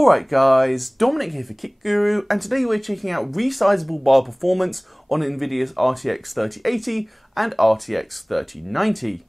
Alright guys, Dominic here for Kit Guru, and today we're checking out resizable bar performance on NVIDIA's RTX 3080 and RTX 3090.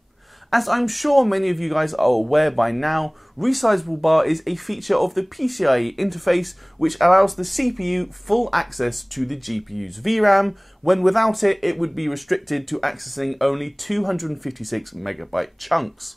As I'm sure many of you guys are aware by now, resizable bar is a feature of the PCIe interface which allows the CPU full access to the GPU's VRAM, when without it, it would be restricted to accessing only 256 megabyte chunks.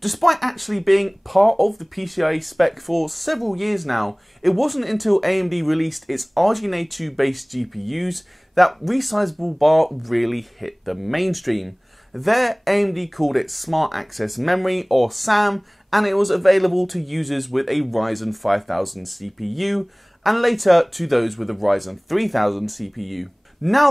Despite actually being part of the PCIe spec for several years now, it wasn't until AMD released its RDNA 2 based GPUs that resizable bar really hit the mainstream. There, AMD called it Smart Access Memory or SAM, and it was available to users with a Ryzen 5000 CPU, and later to those with a Ryzen 3000 CPU. Now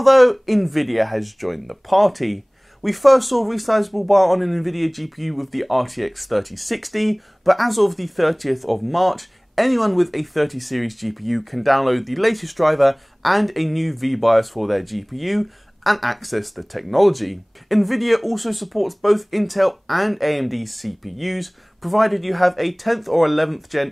though, Nvidia has joined the party. We first saw resizable bar on an NVIDIA GPU with the RTX 3060, but as of the 30th of March, anyone with a 30 series GPU can download the latest driver and a new VBIOS for their GPU and access the technology. NVIDIA also supports both Intel and AMD CPUs, provided you have a 10th or 11th gen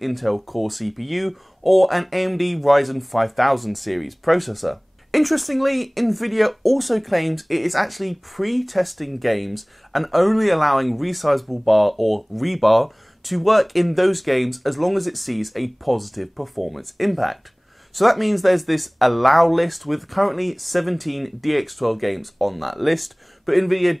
Intel Core CPU or an AMD Ryzen 5000 series processor. Interestingly, Nvidia also claims it is actually pre-testing games and only allowing resizable bar or rebar to work in those games as long as it sees a positive performance impact. So that means there's this allow list with currently 17 DX12 games on that list, but Nvidia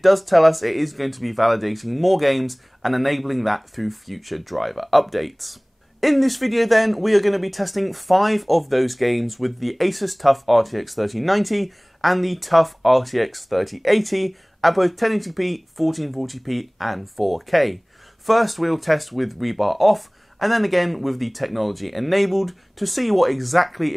does tell us it is going to be validating more games and enabling that through future driver updates. In this video then, we are going to be testing five of those games with the Asus TUF RTX 3090 and the TUF RTX 3080 at both 1080p, 1440p and 4K. First we'll test with rebar off and then again with the technology enabled to see what exactly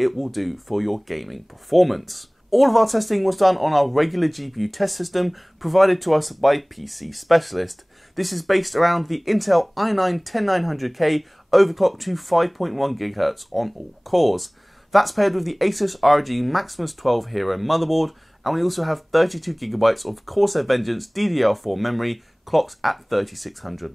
it will do for your gaming performance. All of our testing was done on our regular GPU test system provided to us by PC Specialist. This is based around the Intel i9 10900K overclocked to 5.1 GHz on all cores. That's paired with the Asus ROG Maximus 12 Hero motherboard, and we also have 32GB of Corsair Vengeance DDR4 memory clocked at 3600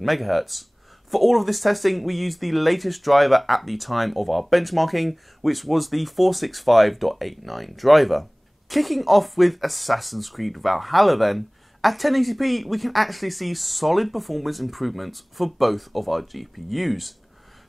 MHz. For all of this testing, we used the latest driver at the time of our benchmarking, which was the 465.89 driver. Kicking off with Assassin's Creed Valhalla then, at 1080p we can actually see solid performance improvements for both of our GPUs.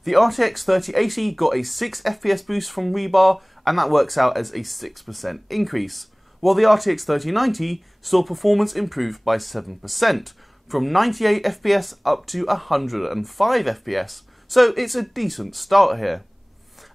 The RTX 3080 got a 6 FPS boost from rebar, and that works out as a 6% increase, while the RTX 3090 saw performance improve by 7%, from 98 FPS up to 105 FPS, so it's a decent start here.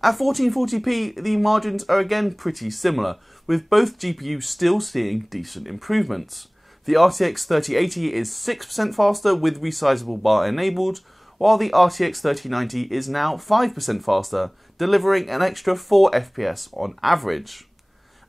At 1440p, the margins are again pretty similar, with both GPUs still seeing decent improvements. The RTX 3080 is 6% faster with resizable bar enabled, while the RTX 3090 is now 5% faster, delivering an extra 4 FPS on average.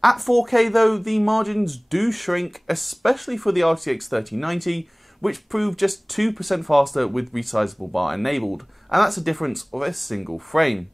At 4K though, the margins do shrink, especially for the RTX 3090, which proved just 2% faster with resizable bar enabled, and that's a difference of a single frame.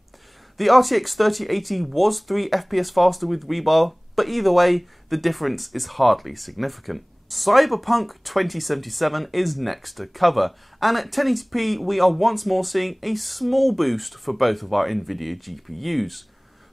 The RTX 3080 was 3 FPS faster with rebar, but either way, the difference is hardly significant. Cyberpunk 2077 is next to cover, and at 1080p we are once more seeing a small boost for both of our Nvidia GPUs.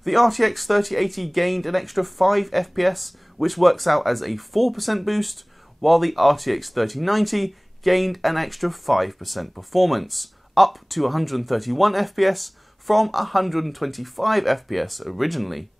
The RTX 3080 gained an extra 5 FPS, which works out as a 4% boost, while the RTX 3090 gained an extra 5% performance, up to 131 FPS from 125 FPS originally.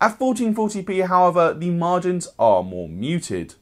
At 1440p, however, the margins are more muted.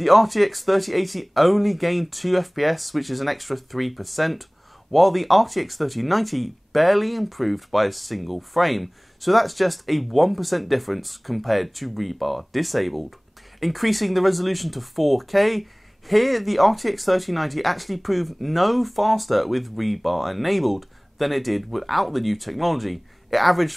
The RTX 3080 only gained 2 FPS, which is an extra 3%, while the RTX 3090 barely improved by a single frame, so that's just a 1% difference compared to rebar disabled. Increasing the resolution to 4K, here the RTX 3090 actually proved no faster with rebar enabled than it did without the new technology. It averaged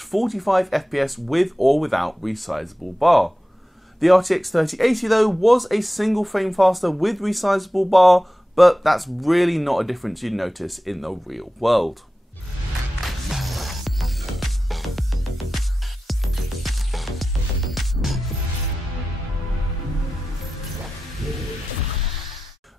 45 FPS with or without resizable bar. The RTX 3080 though was a single frame faster with resizable bar, but that's really not a difference you'd notice in the real world.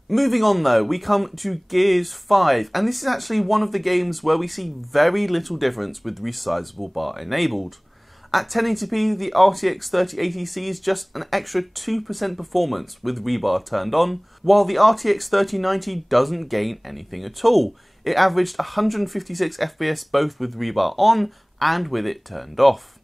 Moving on though, we come to Gears 5, and this is actually one of the games where we see very little difference with resizable bar enabled. At 1080p, the RTX 3080 sees just an extra 2% performance with rebar turned on, while the RTX 3090 doesn't gain anything at all. It averaged 156 FPS both with rebar on and with it turned off.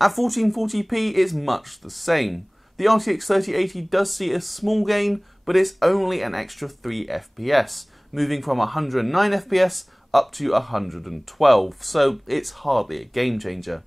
At 1440p, it's much the same. The RTX 3080 does see a small gain, but it's only an extra 3 FPS, moving from 109 FPS up to 112, so it's hardly a game changer.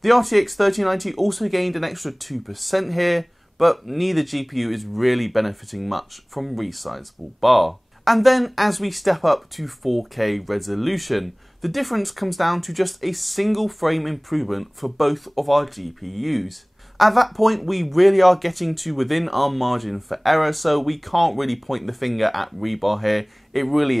The RTX 3090 also gained an extra 2% here, but neither GPU is really benefiting much from resizable bar. And then as we step up to 4K resolution, the difference comes down to just a single frame improvement for both of our GPUs. At that point, we really are getting to within our margin for error, so we can't really point the finger at rebar here. It really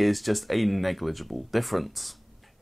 is just a negligible difference.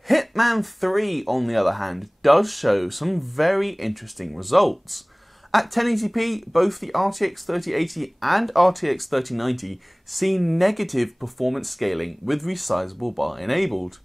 Hitman 3, on the other hand, does show some very interesting results. At 1080p, both the RTX 3080 and RTX 3090 see negative performance scaling with resizable bar enabled.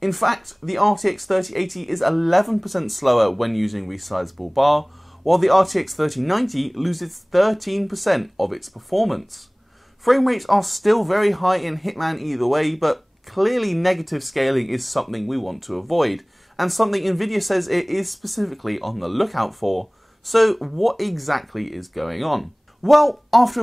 In fact, the RTX 3080 is 11% slower when using resizable bar, while the RTX 3090 loses 13% of its performance. Frame rates are still very high in Hitman either way, but clearly negative scaling is something we want to avoid, and something Nvidia says it is specifically on the lookout for. So what exactly is going on? Well, after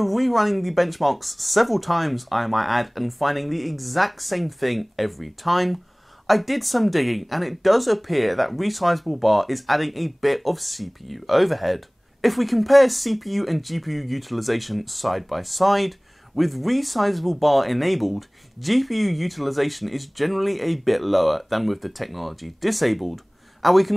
rerunning the benchmarks several times, I might add, and finding the exact same thing every time, I did some digging and it does appear that resizable bar is adding a bit of CPU overhead. If we compare CPU and GPU utilization side by side, with resizable bar enabled, GPU utilization is generally a bit lower than with the technology disabled, and we can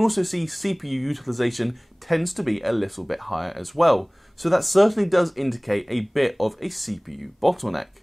also see CPU utilization tends to be a little bit higher as well, so that certainly does indicate a bit of a CPU bottleneck.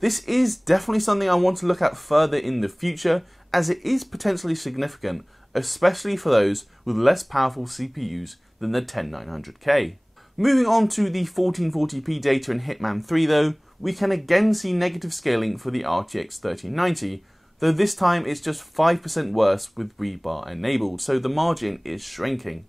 This is definitely something I want to look at further in the future as it is potentially significant, especially for those with less powerful CPUs than the 10900K. Moving on to the 1440p data in Hitman 3 though, we can again see negative scaling for the RTX 3090, though this time it's just 5% worse with rebar enabled, so the margin is shrinking.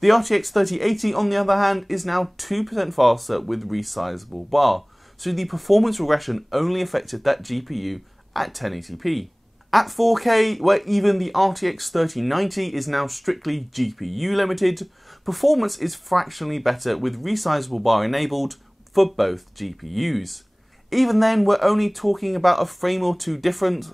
The RTX 3080 on the other hand is now 2% faster with resizable bar, so the performance regression only affected that GPU at 1080p. At 4K, where even the RTX 3090 is now strictly GPU limited, performance is fractionally better with resizable bar enabled for both GPUs. Even then, we're only talking about a frame or two difference,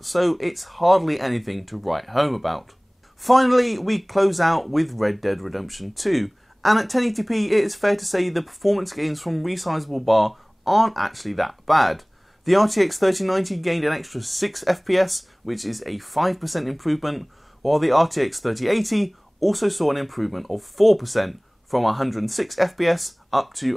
so it's hardly anything to write home about. Finally, we close out with Red Dead Redemption 2, and at 1080p it is fair to say the performance gains from resizable bar aren't actually that bad. The RTX 3090 gained an extra 6 FPS, which is a 5% improvement, while the RTX 3080 also saw an improvement of 4% from 106 FPS up to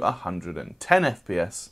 110 FPS.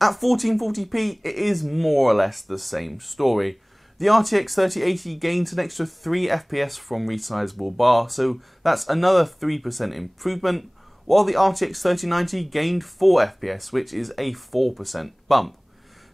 At 1440p, it is more or less the same story. The RTX 3080 gains an extra 3 FPS from resizable bar, so that's another 3% improvement, while the RTX 3090 gained 4 FPS, which is a 4% bump.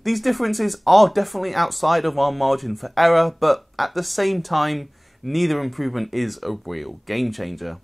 These differences are definitely outside of our margin for error, but at the same time, neither improvement is a real game changer.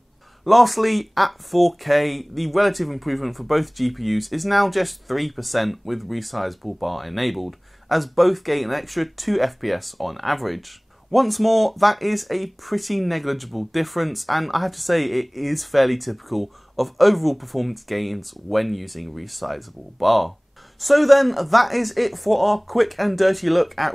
Lastly, at 4K, the relative improvement for both GPUs is now just 3% with resizable bar enabled, as both gain an extra 2 FPS on average. Once more, that is a pretty negligible difference, and I have to say it is fairly typical of overall performance gains when using resizable bar. So then, that is it for our quick and dirty look at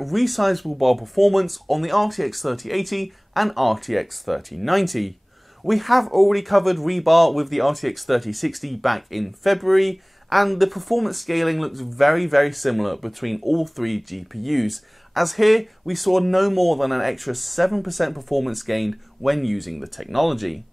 resizable bar performance on the RTX 3080 and RTX 3090. We have already covered rebar with the RTX 3060 back in February, and the performance scaling looks very very similar between all three GPUs, as here we saw no more than an extra 7% performance gained when using the technology.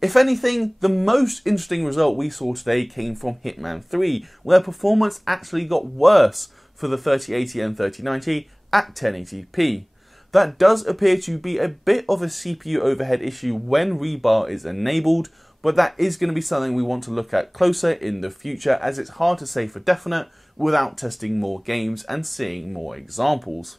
If anything, the most interesting result we saw today came from Hitman 3, where performance actually got worse for the 3080 and 3090 at 1080p. That does appear to be a bit of a CPU overhead issue when rebar is enabled, but that is going to be something we want to look at closer in the future as it's hard to say for definite without testing more games and seeing more examples.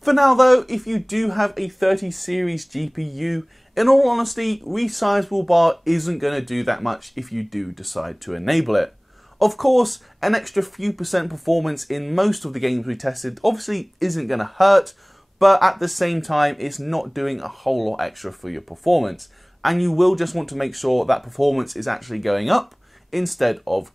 For now though, if you do have a 30 series GPU, in all honesty, resizable bar isn't going to do that much if you do decide to enable it. Of course, an extra few percent performance in most of the games we tested obviously isn't going to hurt, but at the same time, it's not doing a whole lot extra for your performance. And you will just want to make sure that performance is actually going up instead of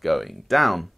going down.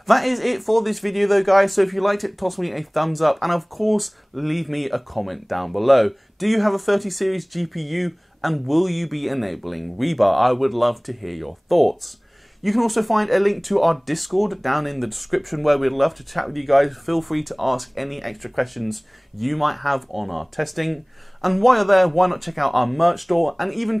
That is it for this video though guys, so if you liked it, toss me a thumbs up and of course leave me a comment down below. Do you have a 30 series GPU and will you be enabling rebar? I would love to hear your thoughts. You can also find a link to our Discord down in the description where we'd love to chat with you guys. Feel free to ask any extra questions you might have on our testing. And while you're there, why not check out our merch store and even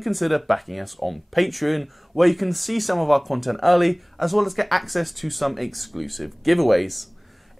consider backing us on Patreon, where you can see some of our content early as well as get access to some exclusive giveaways.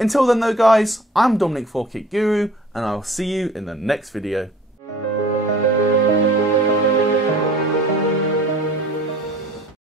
Until then though guys, I'm Dominic for Kit Guru and I'll see you in the next video.